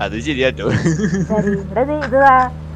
അത് ശരിയാട്ടോ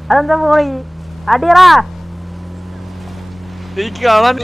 അതെന്താ പോയി അടിയറാ എനിക്ക് കാണാൻ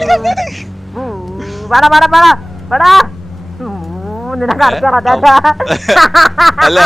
അല്ല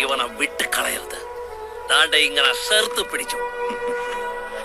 ഇവനെ വിട്ട് കളയരുത് ഇങ്ങനെ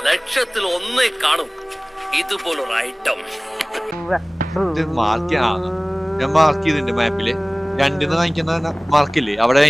ലക്ഷത്തിൽ ഒന്നേ കാണും. ഇതുപോലൊരു ഐറ്റം ഇത് മാർക്ക് ചെയ്യാം. ഞാൻ മാർക്ക് ചെയ്തിട്ടുണ്ട് മാപ്പിൽ രണ്ടിന്ന് കാണിക്കുന്ന മാർക്കില്ലേ അവിടെ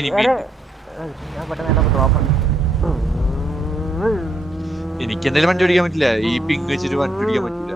എനിക്ക് എന്തായാലും വണ്ടി ഓടിക്കാൻ പറ്റില്ല. ഈ പിങ്ക് വെച്ചിട്ട് വണ്ടി ഓടിക്കാൻ പറ്റില്ല.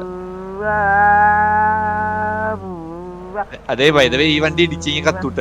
അതെ വൈദവേ ഈ വണ്ടി ഇടിച്ചെങ്കിൽ കത്തൂട്ട.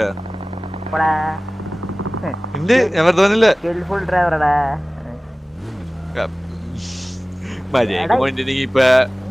എന്ത്? ഞാൻ വെറുതെ ഡ്രൈവറടാ മര്യാദ പോയിട്ടുണ്ടെങ്കിൽ ഇപ്പൊ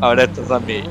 അവിടെ എത്ര സമയം.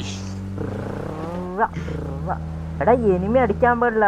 എടാ എനിമി അടിക്കാൻ പാടില്ല.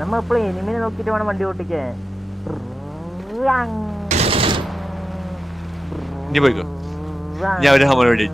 നമ്മൾ എപ്പോഴും എനിമിനെ നോക്കിട്ട് വേണം വണ്ടി ഓട്ടിക്കാൻ. ഞാൻ ഒരു ഹമന വേണ്ടി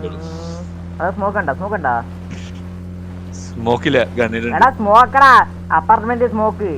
അത് സ്മോക്ക് ഉണ്ടോ സ്മോക്ക് ഉണ്ടോ സ്മോക്കില്ല എടാ സ്മോക്കടാ അപ്പാർട്ട്മെന്റ് സ്മോക്ക്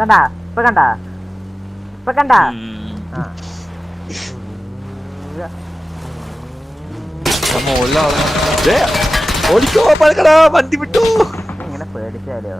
കണ്ടാ? ഇപ്പൊ കണ്ടാ? ഇപ്പൊ കണ്ട? ഓടിക്കോ പഴക്കടാ വണ്ടി വിട്ടു. ഇങ്ങനെ പേടിച്ചാലോ?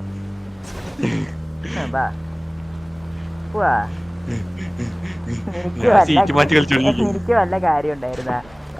എനിക്ക് വല്ല കാര്യം ഉണ്ടായിരുന്ന?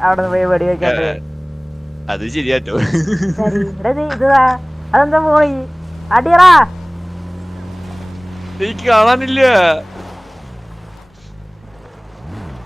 അവിടെ പോയി വെടി വെക്കാൻ അത് ശരിയാട്ടോ. ഇതാ അതെന്താ പോയി അടിയറാ എനിക്ക് കാണാനില്ല.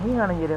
നീ ആണെങ്കിൽ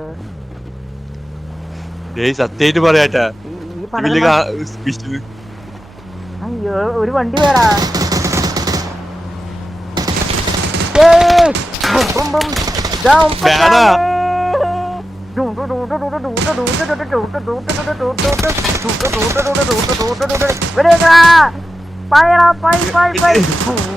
സത്യായിട്ട് പറയാട്ടാ അയ്യോ ഒരു വണ്ടി വേറാ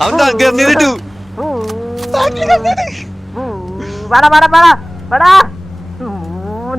അവന്റെ അങ്ങനെ വാടാ വാടാ വാടാ വാടാ.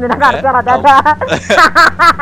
നിനക്ക് അടുത്തടാ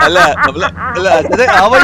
അല്ല നമ്മൾ അല്ല അച്ഛനെ ആവൈ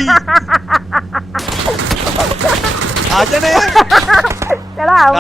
അച്ഛനെ.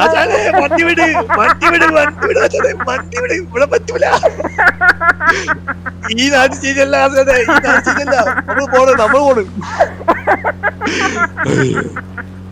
അച്ഛനെ വണ്ടി വിട് വണ്ടി വിട് വണ്ടി വിട് അച്ഛനെ വണ്ടി വിട് ഇവിടെ പറ്റൂല. ഈ നാട്ടിൽ ചെയ്തല്ല അച്ഛനെ ഈ നാട്ടിൽ ചെയ്തല്ല നമ്മൾ പോണ് നമ്മൾ പോണ്.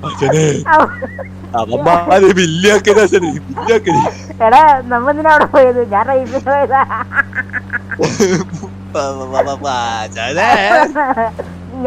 അച്ഛനെ. എടാ നമ്മെന്തിനാ അവിടെ പോയത്? ഞാൻ റൈഫിൽ പോയതാ.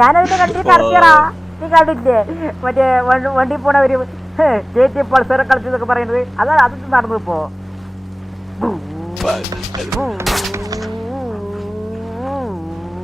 ഞാനതിന്റെ കണ്ടിട്ട് കളിച്ചടാ നീ കണ്ടില്ലേ മറ്റേ വണ്ടി പോണ ഒരു ചേച്ചി പൾസർ കളിച്ചതൊക്കെ പറയുന്നത്. അതാണ് അത് നടന്നു ഇപ്പോ.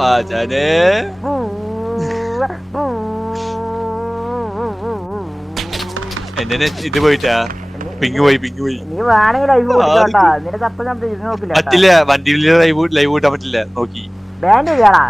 ആ ചാനേ എന്നെ ഇത് പോയിട്ടാ. പിങ്ക് പോയി പിങ്ക് പോയി. നീ വേണേ ലൈവ് കൊടുത്തോട്ടാ നിന്റെ തപ്പ് ഞാൻ ഇത് നോക്കില്ല പറ്റില്ല വണ്ടിയിൽ ലൈവ് ലൈവ് കൂട്ടാൻ പറ്റില്ല. നോക്കി. ബാൻഡ് ചെയ്യടാ.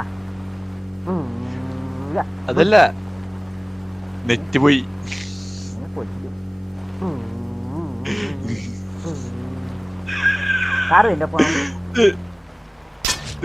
അതല്ല. നെറ്റ് പോയി.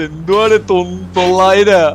എന്തുവാണ് തൊള്ളായിരം.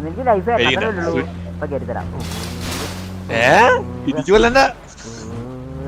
എനിക്ക് ലൈഫ് കഴിക്കണ്ട. ഏ? ഇടിച്ചു കൊല്ലണ്ട.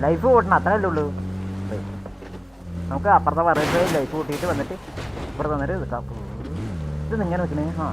ലൈഫ് കൂട്ടണം അത്രല്ലേ ഉള്ളൂ. നമുക്ക് അപ്പുറത്തെ പറയുന്നത് ലൈഫ് കൂട്ടിയിട്ട് വന്നിട്ട് ഇപ്പുറത്ത് വന്നിട്ട് എടുക്കാം ഇത് ഇങ്ങനെ വെക്കണേ? ആ.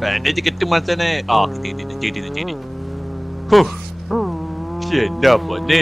ബാൻഡേജ് കെട്ടി മച്ചനെ ആ ചീറ്റി ചീറ്റി ചീറ്റി എന്റെ പൊന്നെ.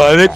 ആരെ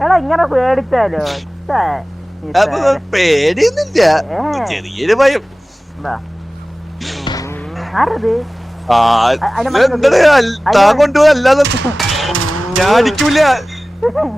എടാ ഇങ്ങനെ പേടിച്ചാലോ? അപ്പൊ പേടിയൊന്നുമില്ല. ചെറിയൊരു ഭയം. താൻ കൊണ്ടുപോകാൻ അല്ലാതെ ഞാൻ അടിക്കൂല.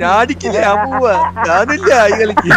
ഞാൻ അടിക്കില്ല ഞാൻ പോവാ. ഞാനില്ല ഈ കളിക്ക്.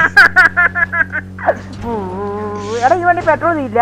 എടാ ഈ വണ്ടി പെട്രോൾ ഇല്ല?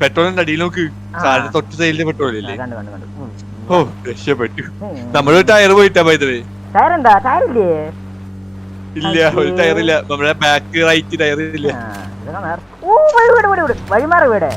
പെട്രോളിന്റെ അടിയിൽ നോക്ക്. ആ. തൊട്ട് സൈഡിൽ പെട്രോൾ ഇല്ലേ. ഓ രക്ഷപ്പെട്ടു. നമ്മളൊരു നമ്മൾ ടയർ പോയിട്ടാ പോയത് ടയർ എന്താ? ടയർ ഇല്ലേ? ഇല്ല ഒരു ടയർ ഇല്ല നമ്മുടെ ബാക്ക് റൈറ്റ് ടയർ ഇല്ല ഓ വീട് വീട് വീട് വീട് വഴിമാറി വീട്.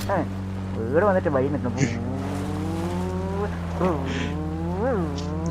വീട് വന്നിട്ട് വഴി നിൽക്കുന്നു.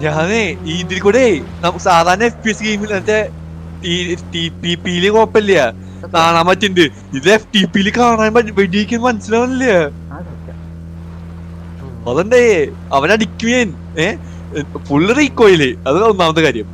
ഞാനേ ഇതിൽ കൂടെ നമുക്ക് സാധാരണ എഫ് പി എസ് ഗെയിമിൽ മറ്റേ ടി പിയിൽ കുഴപ്പമില്ല. കാണാൻ പറ്റുന്നുണ്ട് ഇത് എഫ് ടി പിയിൽ കാണാൻ വെടിയിക്കാൻ മനസ്സിലാവുന്നില്ല. അതുകൊണ്ടേ അവനടിക്കുകയും ഏ ഫുള്ള് റീക്കോയിൽ അത് ഒന്നാമത്തെ കാര്യം.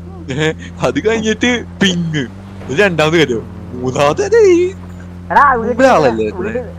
അത് കഴിഞ്ഞിട്ട് പിങ് രണ്ടാമത് കാര്യം. മൂന്നാമത്തെ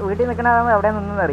വീട്ടിൽ നിക്കണ- എവിടെ നിന്നെന്ന്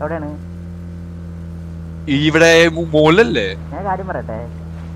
എവിടെയാണ്? ഇവിടെ മോളല്ലേ ഞാൻ കാര്യം പറയട്ടെ.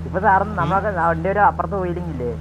ഇപ്പൊ സാറും നമ്മളൊക്കെ വണ്ടി ഒരു അപ്പുറത്ത് പോയില്ലെങ്കിലേ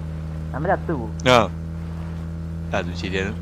നമ്മൾ ചത്തു പോകും അത് ശരിയാണ്.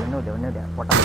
ഒന്നുമില്ല ഒന്നുമില്ല. പൊട്ടം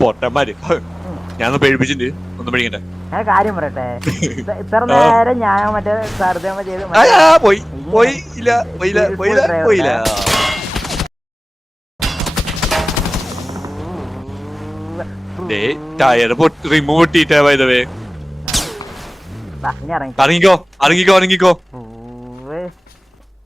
പൊട്ടന്മാര്. ഞാൻ പേടിപ്പിച്ചിട്ടുണ്ട്. ഒന്നും പേടിക്കട്ടെ ഞാൻ കാര്യം പറയട്ടെ? ഇത്ര- നേരം ഞാൻ മറ്റേ സർദേമ ചെയ്ത് പോയി. പോയി. ഇല്ല പോയില്ല പോയില്ല പോയില്ല ടയർ റിമൂവ് വൈദവേ ഇറങ്ങിക്കോ ഇറങ്ങിക്കോ ഇറങ്ങിക്കോ.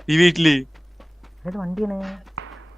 ഈ വീട്ടിൽ. വണ്ടിയാണ്?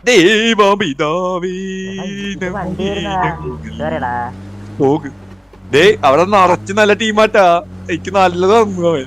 ദൈവപിതാവേ എടാ, ഇത് വണ്ടി വരുന്നതാ. ഡേ അവിടെ നിറച്ച് നല്ല ടീമാട്ടാ എനിക്ക് നല്ലത് തന്നു അവൻ.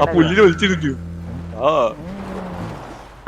ആ, പുല്ലിൽ ഒളിച്ചിരുന്നു ആ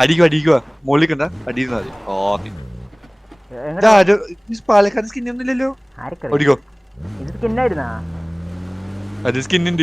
അടിക്കുക അടിക്കുക മുകളിൽ കണ്ട അടിയിരുന്നാ മതി. ഓക്കെ പാലക്കാട് സ്കിൻ ഒന്നുമില്ലല്ലോ. ഓടിക്കോ. അത് സ്കിന്നുണ്ട്.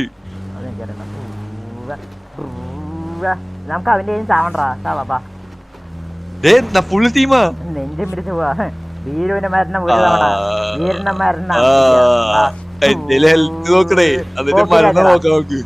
നമുക്ക് അവന്റെ സാവണ്ടാ സാവാ ഫുൾ ടീമാ നെഞ്ചും പോവാ. വീരുവിന്റെ മരണം ഒരു തവണ. മരണം എന്റെ ഹെൽത്ത് നോക്കണേ. അതിന്റെ മരണം. നോക്കാം നോക്ക്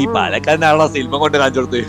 ഈ പാലക്കാരനാണോ സിനിമ കൊണ്ട് കാണിച്ചു കൊടുത്ത്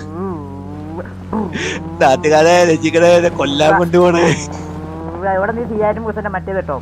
നാട്ടുകാരെ രചിക്കണേ കൊല്ലാൻ കൊണ്ടുപോണേ ഇവിടെ നീ സിയാറ്റും പൂസന്റെ മറ്റേ കേട്ടോ.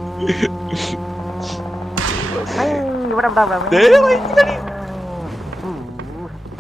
ഇവിടെ ഇവിടെ.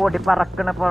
പൊടി പറക്കണപ്പോ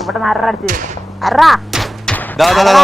ഇവിടെ നരടിച്ച് അറാ. നീ.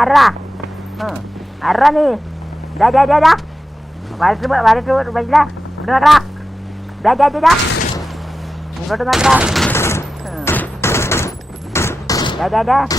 അറാ അറാ നീ വരില്ല ഇവിടെ നോക്കടാ. ഇങ്ങോട്ട് നോക്കടാ.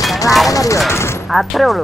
ഞങ്ങൾ ആരെന്നറിയോ അത്രേ ഉള്ളൂ.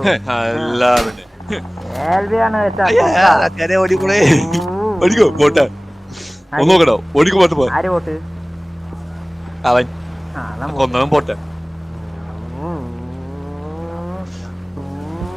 ഓടിക്കൂടെ. ഓടിക്കോ പോട്ടെ. ഒന്ന് നോക്കണോ ഓടിക്കോ പോട്ടെ ആര് വോട്ട് അവൻ കൊന്നവൻ പോട്ടെ.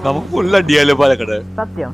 നമുക്ക് ഫുൾ അടിയാലോ പാലക്കാട്. സത്യം.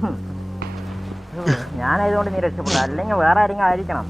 ഞാനായതുകൊണ്ട് നീ രക്ഷപ്പെട്ടു അല്ലെങ്കിൽ വേറെ ആരെങ്കിലും ആയിരിക്കണം.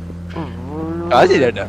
അത് ശരിയാട്ടാ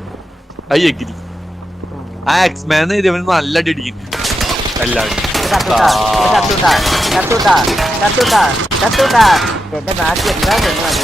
അയ്യഗിരി ആ എക്സ്മാൻ ഇതവൻ നല്ല അടി അടിക്കുന്നു എല്ലാവരും. എന്റെ നാട്ടിൽ എന്താ ചെയ്യുന്നത്?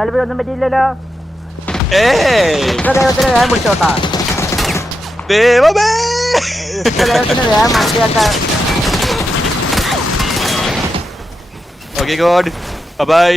ഏൽവി ഒന്നും പറ്റിയില്ലല്ലോ. ഇഷ്ടദൈവത്തിന് വേഗം പിടിച്ചോട്ടാ. ദൈവമേ. ഇഷ്ടദൈവത്തിന് വേഗം മനസ്സിലാക്കാൻ ഓക്കെ ഗോഡ് ബൈ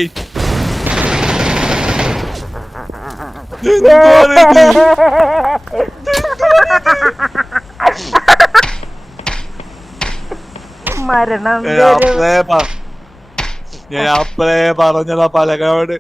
മരണം. ഞാൻ അപ്പളേ പറഞ്ഞതാ പാലക്കാട്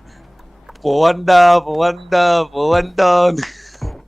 പോവണ്ട പോവണ്ട പോവണ്ട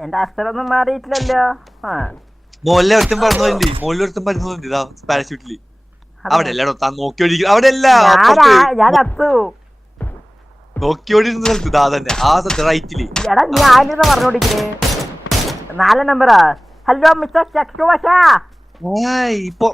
എന്റെ അക്ഷരമൊന്നും മാറിയിട്ടില്ലല്ലോ. മോളിലെ ഒരുത്തൻ പറഞ്ഞോണ്ട് മോളിലെ ഒരുത്തൻ പറഞ്ഞോണ്ട് ഇതാ അവിടെ അല്ലടോ താൻ നോക്കി ഓടി അവിടെ അല്ല ഞാൻ നോക്കി ഓടിക്കുന്ന സ്ഥലത്ത് ഇതാ തന്നെ ആ സ്ഥലത്ത് റൈറ്റിൽ എടാ നീ ആരുടെ പറഞ്ഞോണ്ടിരിക്കണേ? നാല് നമ്പറാ. ഹലോ മിസ്റ്റർ ചക്രുവശ ഏയ്, ഇപ്പൊ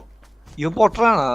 ഇവൻ പൊട്ടറാണോ?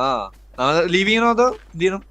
ലീവ് ചെയ്യണോ അതോ എന്ത് ചെയ്യണം?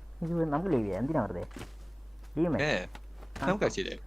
നമുക്ക് ലീവ് ചെയ്യാം. എന്തിനാ വെറുതെ? ലീവ് ഏ നമുക്ക് ശരിയായി